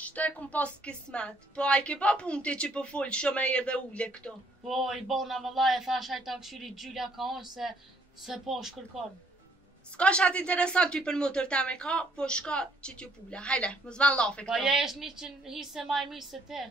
Shtu e kum pas kismet. Po a i ke ba punt ti që po fol shumë e edhe ule këto. Po i bona valla e thash hajt ta këshyri Gjyla ka on se se po shkërkon. S'ka shka t'intereson ty për motër teme ka, po shka që t'ju pula. Hajde, mos ban llafe këta. Po ja esh njëqind hise ma mirë se ti.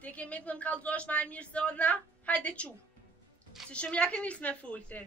Ti ke me të më kallzosh ma mirë se una? Hajde çu. Si shumë ja ke nisë me fol ti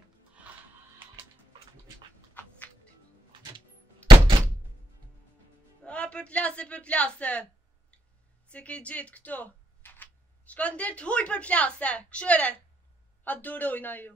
A përplase përplase S'e ke gjithë këtu Shko në derë të huj përplase Këshyre A të durojnë a jo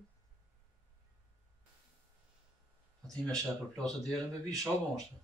A ti me e përplas edhe derën me vi Shka më është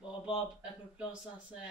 Po o bab e përplasa se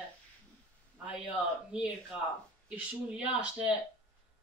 ajo mirë ka i shul jashte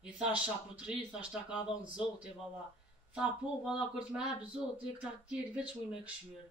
i thash shaputri thash ta ka dhon zoti valla tha po valla kur të ma jep zoti këta të tjerët veç muj me këshyr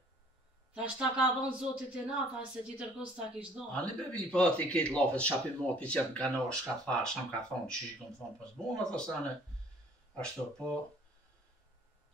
thash ta ka dhon zoti tina tha se ti tërkos ta kish dhon a një bebi po ti krejt llafet shapin mo ti qet ka në shka tha shka m'ka thon që që kom thon po s'bon a thasane ashtu po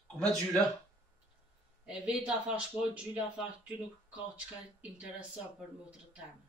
ku me Gjyla E veta thash po Gjyla tha ty nuk ka çka t'intereson për motrën teme.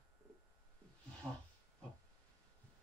Aha. Po.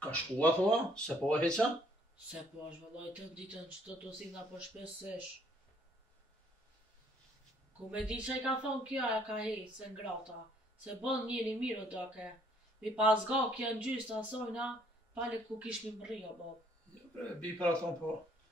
Ka shkua thua se po e heqa? Se po është valla të ditën çdo të si nga po shpesesh. Ku me di çka i ka thonë kjo e ka hej se ngrata, se bon njeri mirë u doke. Mi pas nga kjo në gjysë të asajna, pale ku kishim mërri o bab. Jo, bre, bi para thonë po,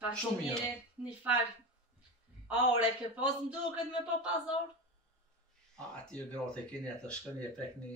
Pa shumë mirë. Një far. Ore, ke pas n'duken me bo pazar. A aty e grot e keni atë shkoni e prekni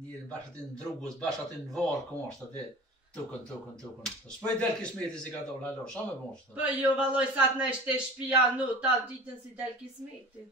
njëherë bash aty në drugus, bash aty në varr ku është aty. Tukën, tukën, tukën. Po s'po i del kismeti si ka dol, alo, sa më bosh. Po jo jo, valla sa të nejsh te shpia nata ditën s'i del kismeti.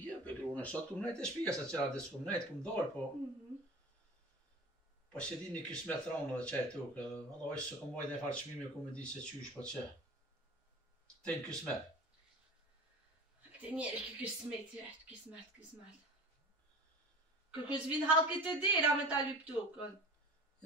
Jo, pra unë sot kum nejt te shpia se qe sa s'kum nejt, kum dol, po. Mhm. Po si dini kismet rronë dhe qaj tuk edhe valla hiç s'e kom majt një farë çmimi ku me di se qysh po qe Te në kismet Te njeri kë kismet i rejt kismet kismet Kërkuj s'i vinë halki te dera me ta lyp tukën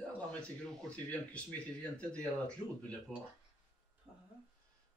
Ja valla me ti gru kur t'i vjen kismeti vjen te dera edhe të lut bile po Po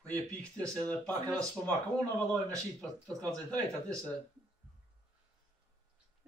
Po je pikë të se edhe pak edhe s'po ma ka ona valla me shit për po, po të kallzoj drejt a di se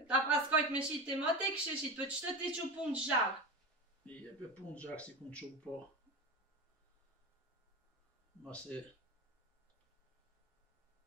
Ta paskojt me shit ti moti e kishe shit, për po që të të që pun të zhak? I e për pun të gjak si kun që po. Masi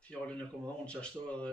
fjalën e kom dhonë që ashtu edhe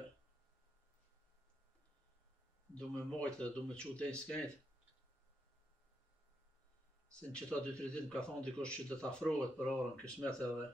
du me majt edhe du me çu te n'skejt. Se në qëta dy tri dit më ka thonë dikush që do të afrohet për arën kismet edhe.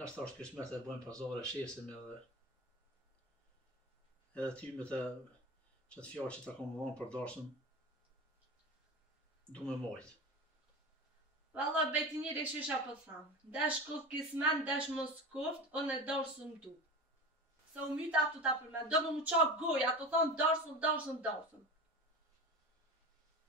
Nashta është kismet e bojmë pazar e shesim edhe. Edhe ty me të qët fjalë që ta kom dhonë për darsën, du me mojtë. Valla be ti njeri, shih ça po tham, dash koftë kismet, dash mos koftë, unë dorsëm du. Se u myta tu ta përmen, do më m'u ça goja tu thonë darsëm, darsëm, darsëm.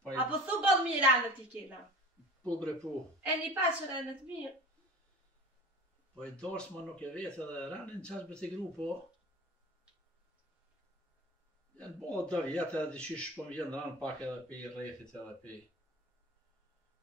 Po Apo thu boll mirë anët i kena. Po bre po. E një pa që rënët mirë. Po e dorsma nuk e vetë edhe e rënë në qasë be ti gru, po... Janë bo do vjet edhe diqysh po më vjen ranë pak edhe pi rrethit edhe pi...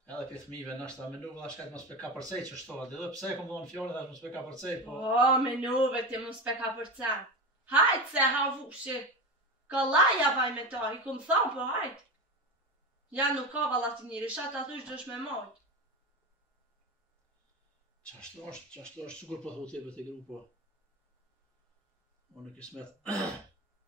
Edhe pi fmive nashta ta menuve, nashta mos pe kapërcej qështu, dhe dhe pse e kom dhonë fjalë nashta mos pe kapërcej, po... O, po, menuve ti mos pe kapërcej, hajtë se Havushi, ka laja vaj me ta, i kom thonë, po hajtë. Ja nuk ka valla ti njeri, shatë atë është dosh me mojtë. Qashtu është, qashtu është, sikur po thu ti me të gru, po. Unë në kismet,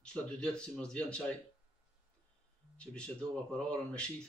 qëto dy ditë si mos vjen qaj, që bisedova për arën me shit,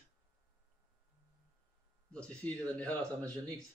do t'i thirri edhe një herë ata me gjenikt,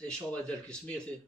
e ishalla i del kismeti,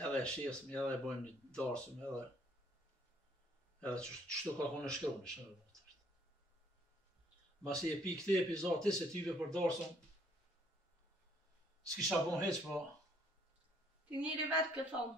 edhe e shesëm, edhe e bojmë një darsëm, edhe Edhe qështu, qështu ka konë shtë unë, shënë dhe të rëtë. Masi e pi këte epizodi, se ty be për dorësën, s'kisha bo heq, po... Ti njeri vetë ke thonë.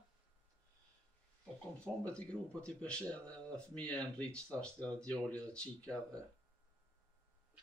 Po kom thonë be ti gru, po ti pe sheh edhe, edhe fëmija janë rritë, qe tash edhe djoli edhe qika edhe...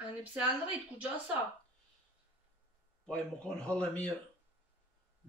Ani pse janë rritë, kurgja s'a. Po e me konë hëllë e mirë,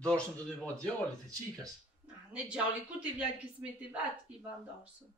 Dorsun do t'i baj djalit e qikës. Na, ne djali kur t'i vjen kismeti vet, i ban dorsun.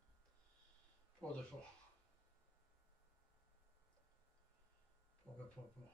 Po de po. Po de po, po.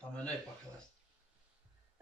Ta menoj pak edhe.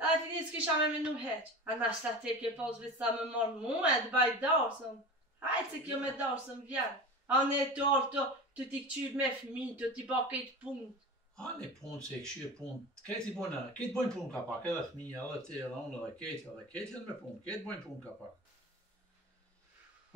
A ti njeri s'kisha me menu heq. A nashta ti ke pas veç sa me marr mue të baj dorsun. Hajt se kjo me dorsun vjen. A ne të orë të, tu t'i këqyr me fmi, tu t'i ba kejt punët. Ani punë se i këqyr punë, kejt i bojnë edhe, kejt bojnë punë ka pak, edhe fëmija, edhe ti, edhe unë, edhe kejt, edhe kejt janë me punë, kejt bojnë punë ka pak.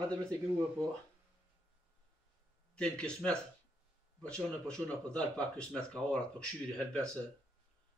Hajde me të grua, po, të në kismet, po qënë, po qënë, po dalë pak kismet ka arat, po këqyri, herë bese,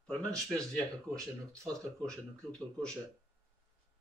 për me n'shpi s'vje kërkush, nuk të thotë kërkush, nuk lutë kërkush,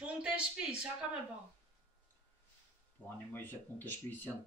Punët e shpis, ça ka me ba? Po ani moj se punët e shpis janë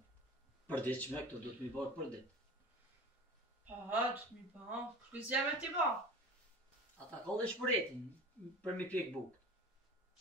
përditshme, këto duhet m'i bërë për ditë. Po, ha, duhet m'i bërë, për kësë jam e ti ba. A ta kalle shporetin për me pjek buk?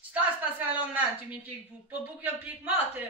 Qëtash pas ka në men ti me pjek buk, po buk jan pjek mate.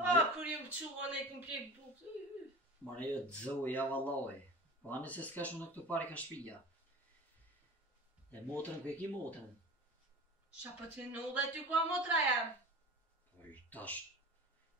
Ha, kur u çuva une kom pjek buk. Mare jo të zëvë, ja valla. Po ani se s'ka shumë këtu pare ka shpija. E motrën ku e ki motrën? Qa po t'duhet ty ku a motra jem? Po i tash,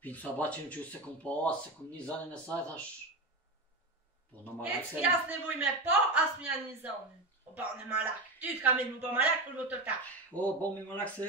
pi sabahit që jam çu s'e kom pa as s'e kom ni zanin e saj, thash. Po në marak se... E s'ki as nevojë me pa, as me ja ni zanin. O po, ba në marak, ty t'ka met m'u ba marak për motër ta. O po, bahem marak se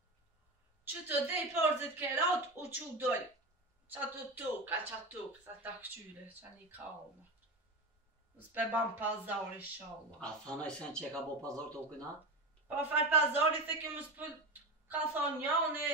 Që të dej përzit ke ratë u qu doj. Qa te toka, a qa toka, sa ta kqyre, qa një ka oma. Mos po ban pazar ishalla. A tha noj sen që e ka bo pazar tokën a? Po çfar pazari se ke mos po, ka than njani,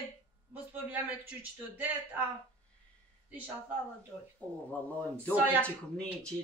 mos po vjen me kqyr qëto ditë, a... Ishalla daj. O, valla, m'doket që e kum ni që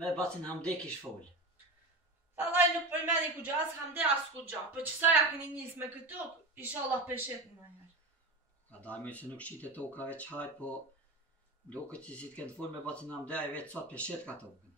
me bacin Hamdë kish folë. Vallai nuk po i merrni kurgja as Hamdë as kurgja. Po çfarë ja keni nis me këtë tokë? Inshallah po e shet më herë. A daj më se nuk shitet toka veç haj, po duket se si të kanë fol me bacin Hamdë ai vetë sa po e shet ka tokën.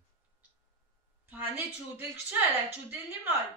Po hani çu del kqyre, çu del në mal.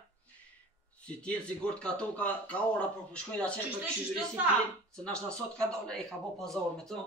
Si t'jetë sigurt ka toka, ka ara po po shkoj atje për me kqyr si ti, se nashta sot ka dalë e ka bo pazar me të.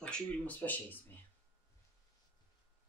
Ta kqyr mos po e shesmi.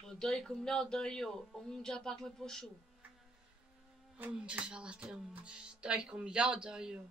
Po do ikum la dajo, unë gja pak me pushu. Unë që shvalla të unë, do ikum la dajo.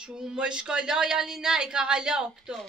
Që unë mo çka la janë i nej, ka hala këto.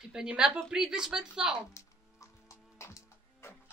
Ti pe ni me po prit veç me të thanë.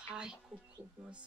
Haj, ku ku, mos.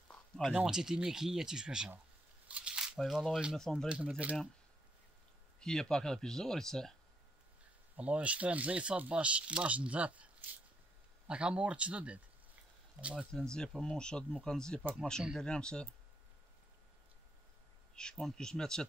Naçi ti njek hije që shpesh ha. Po valla me thon drejtën me të lëm. Hije pak edhe pi zorit se Allah e shtoj nxet sot bash, bash nxet. A ka marrë çdo ditë. Allah nxet për mu sot mu kanë nxet pak ma shumë djalem se u kon kismet që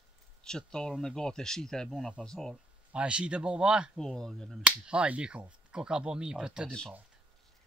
qet arën në gati e shita e bona pazar. A e shite babë a? Po, djalem e shita. Haj, likoftë, ko ka bo mirë për të dy palët.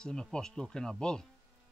Se me pas tokë kena boll.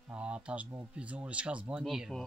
A tash bo pi zori çka s'bën njëri. Po.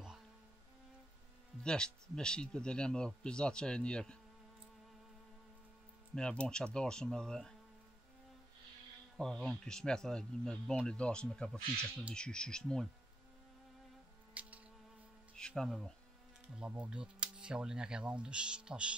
Desht me shit për djalem edhe pizza që e njërë. Me e bon çat darsëm edhe Po ka konë kismet edhe me bon ni darsëm me ka përti që të dyqysh qysh t'mujmë Shka me bon Valla bab dot fjalën ja ke dhënë dush tash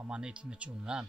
amanetin me çu n'vend.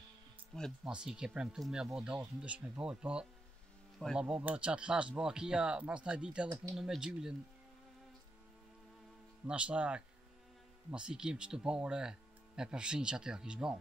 Po masi ke premtu me e bo darsëm dush me boj, po Po valla babo çat hash bo kia mas ta ditë edhe punën me Gjylin. Nashta mos i kim çtu pare me përfshin çat jo kish bon.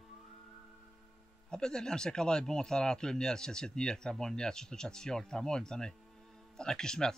A pe djalem se ka vaj bon ta rahatojmë njerë që qët njeri këta bon njerë që të qatë fjalë ta mojmë të ne. Tana kismet.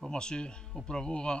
Po masi u provova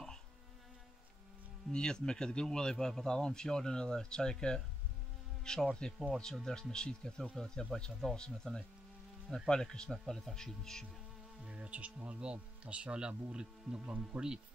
një jetë me këtë grua dhe po ta dham fjalën edhe qaj ke sharti i parë që desht me shit këtë tokë dhe t'ja baj që dasë me të nej. Me pale kismet, pale ta shit në shqyja. Dhe dhe që është më hëtë babë, tash fjala e burrit nuk bërë më kurit.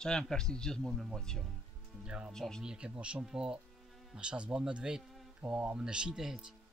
Qa jam ka shti gjithë mund me majtë fjalën. Ja, babë, mirë ke bo shumë, po në shasë babë me të vetë, po amë në shit e heqë.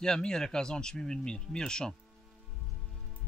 Ja mirë e ka zonë çmimin mirë, mirë shumë.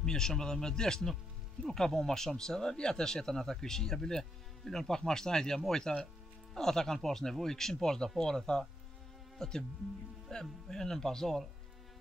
Mirë shumë edhe me desht nuk nuk ka ba ma shumë se edhe vjet e shitën ata kojshia, bile, bile ni pak ma shtrejt ja majta, edhe ata kanë pas nevoj, kishin pas dhe pare, tha, dhe hymë në pazar,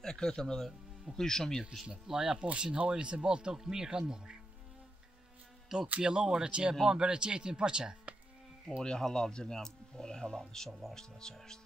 e këtëm edhe, u kry shumë mirë kështu lehtë. La ja posin hojri se boll tokë mirë kanë marrë. Tokë pjellore që e ban bereqetin për që. Por e halal, gjënë jam, por e halal, ishalla është dhe që është.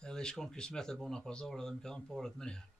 Edhe i shkon kismet e bona pazar edhe m'i ka dhënë paret menjëherë.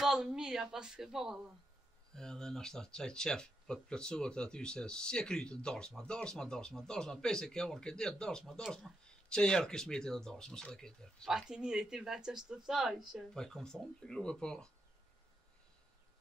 Boll mirë ja paske ba valla. Edhe nashta qaj qef po të plotsohet aty se si e krytë, darsma, darsma, darsma, darsma, pese ke orë, ke dirë, darsma, darsma, qe erdh kismeti dhe darsma, së dhe ke dirë. Pa ti njëri ti veç është të thaj, që... Po i kom thonë, që gru, po...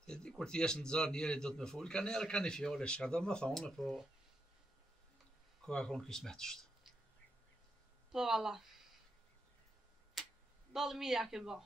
Ti di, kur të jesh në zor njeri, duhet me fol, kanjëherë, ka një fjalë, çka do me thonë, po... Koka kon kismet është. Po valla. Boll mirë ja ke bo.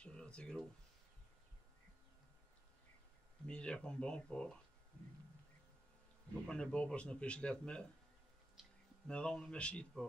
Që do të gru. Mirë ja kom bon, po. Tokën e babës nuk është lehtë me. Me dhanë me shit, po.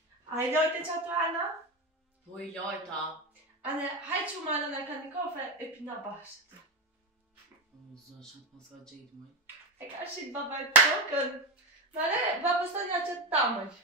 A u lodhe qa të ana? Po u lodha. Ane, haj çu marona ka një kafe e pina bashkë. O, zë, shatë pas ka gjejtë mëj. E ka shit baba tokën. Mare, baba së një që të tamëj.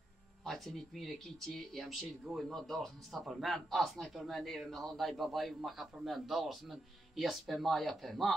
Aj të nitë mirë e ki që ja mshil gojën mo darsmën s'ta përmend as naj përmend neve me than naj baba juve ma ka përmend darsmën ja s'pe ma ja pe ma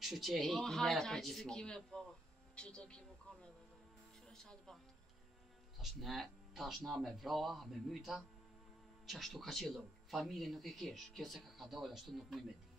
kshu qe e hek një herë për gjithmon. Tash ne tash na me vra a me myta qashtu ka qëllu familje nuk e kish kjo se ka ka dal ashtu nuk muj me dit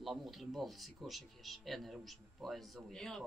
valla motrën boll si kush e kish e nerushme po e zoja po.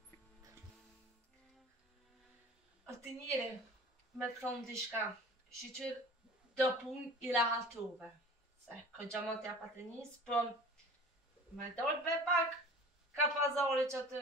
A di njeri me thonë diçka, shyqyr do pun i rahatove. Se, ko gja më tja pa të njësë, po me dal pak, ka pazari qatje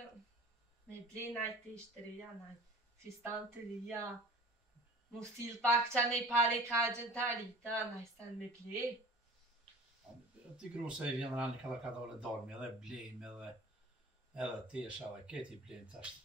me ble naj tesha të reja, naj fistan të ri, m'u sill pak qandej pari ka argjentarit, naj sen me ble. Ti gru se i vjen reni kadal kadal ole dalim edhe blejmë edhe Edhe ti e shava ket i blejmë tash.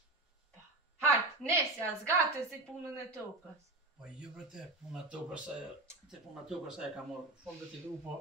Hajt, nejse, a zgate si punën e tokës. Po jo për te puna tokës, ajo, te puna tokës ajo ka morë fund ti gru. Po.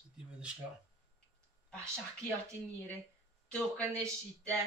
Se ti me dishka. Pasha qati njeri, tokën e shite,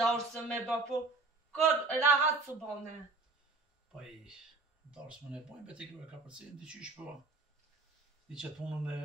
darsëm ba po, kurrë rahat s'u bane. Po i, darsmen e bojnë, bete kërë ka përcejnë, di qysh po, di që punën e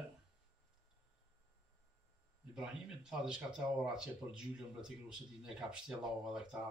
Ibrahimi tha diçka te ora qe për Gjylën dhe tik rusit i ne ka pshtjellu edhe këta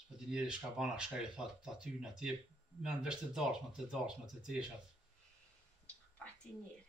S'pe di njeri shka ban a shka i thot ta ty në ti marr vesh te dasma te dasma te teshat pa ti njeri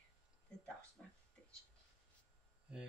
te dasma te teshat e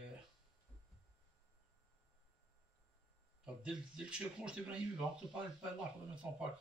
pa po, dil dil që e kushtë Ibrahimi ba këtu pa e lafë dhe me thonë pak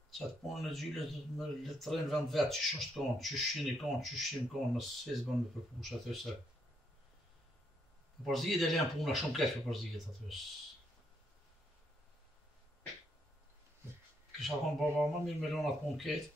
Qat punë në Gjyla do të më letërrojnë vend vet qysh është kon, qysh shin i kon, qysh shin kon, mos se s'bën me përpush aty se. Po përzihet edhe puna shumë keq po përzihet. Kisha thonë baba më mirë me lon atë punë krejt.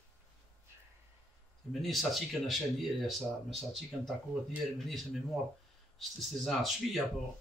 Me nis sa çikën në shën deri ja sa me sa çikën takohet njeri me nis me marrë s'ti zan shpija po.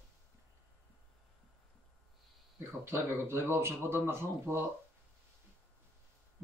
E kuptoj, e kuptoj, po çka po do me thon po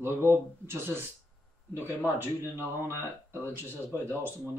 Lëgo, që se nuk e marr Gjylën në dhone, edhe që se s'boj darsëm,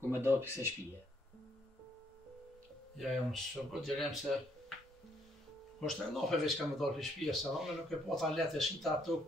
kam me dalë pi ksaj shpije. Ja, jam shumë këtë gjerim se, ku është në nofe veç ka me dalë pi ksaj shpije, se dhone nuk e po t'a lehtë e shita ato,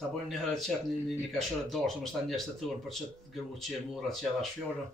ta bojnë një herë qëtë një, një, një kashore da është, më sta njështë të turë, për qëtë gërbu që e mura që edhe ashtë fjalën,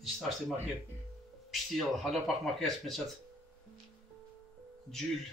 i qëtë ashtë i ma ke pështilë, hala pak ma keq me qëtë Gjylë,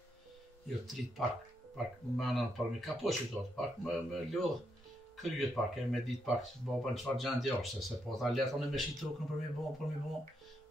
Jo prit pak, pak më anan për me kapo që do të pak më, më lodhë kryet pak e me ditë pak që baba në çfarë gjendje o, se se po t'a lehtë me shit tokën për me bo, për me bo,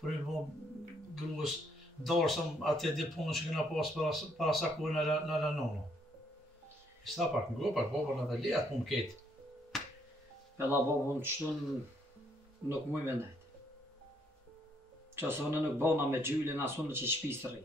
për me bo grues darsëm, atë e di punën që kena pasë para, para sa kohën në, në lanonë. Sta pak më grupa, baba në dhe le atë punë krejt. E la baba unë qëtu nuk muj me nejtë. Që as unë nuk bona me Gjylën, as unë n'shpi s'rri.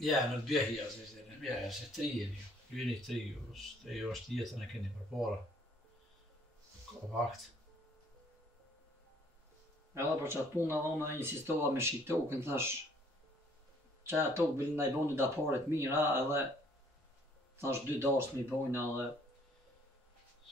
Ja, në dy ahi asë ishte në mja, asë ishte tri e një. Ju jeni t'ri, ju është, ju është jetën e keni përpara. Ka vakt. Edhe për qatë punë, edhe unë insistova me shit tokën, thash, qajo tokë bëllin në i boni do pare të mira, edhe thash dy dasma i boni, edhe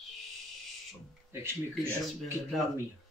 shumë. E kishmi, kishmi planin mirë.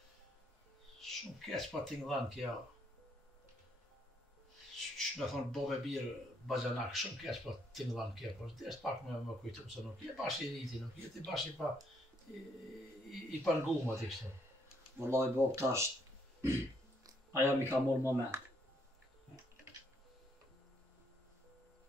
Shumë keq pa t'ingë dhanë kjo. me thonë bove mirë baxhanak shumë keq po tingëllon kjo por desh pak me më kujtu se nuk je bash i riu ti nuk je ti bash i pa i, i, i pangumë atë kështu Vëllaj bo tash aja mi ka mor moment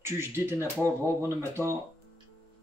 qysh ditën e parë babën e me ta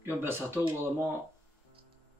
jam besatohu edhe ma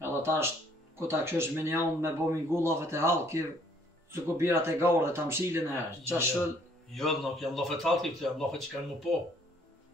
Edhe tash ku ta kqysh menjaun me bo me i ngu llafet e hallkit zukubirat e gaur dhe ta mshilin herë qashtu Jo nuk janë llafe të hallkit, këto janë llafe që kanë me u bo.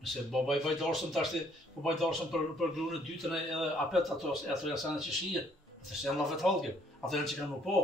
Nëse baba i bën darsëm tashti, po bën darsëm për, për grunë e dytën e dhe apet ato, e ato janë sene që shije. Ato s'janë llafe të hallkit, ato janë që kanë me u bo.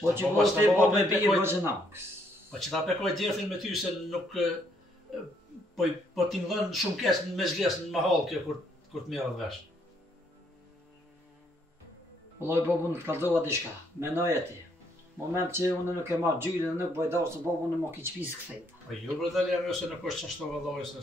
Po që po ti po me bije po që na. Po që ta pjek djersin me ty se nuk Po, po tingllon shumë keq në mexhlis në mahallë kjo kur, kur të merret vesh. Vëllaj, po unë të kallxova çka, menoj e ti. Momentin që unë nuk e marr gjyri dhe nuk bëj darsëm, se po unë më kiqë pisë këthejta. Po, ju jo, bërë dalë jam jo se nuk është qashtu vëllaj, se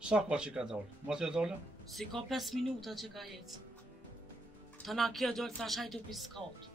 Sa ka që ka dalë? M'ka dalë? Si ka 5 minuta që ka ecë. Tana kjo dol tu shajtë tu piskatë.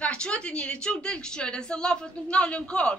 Ka qetë njeri, që del kqyre, se llafet nuk nalen kurr.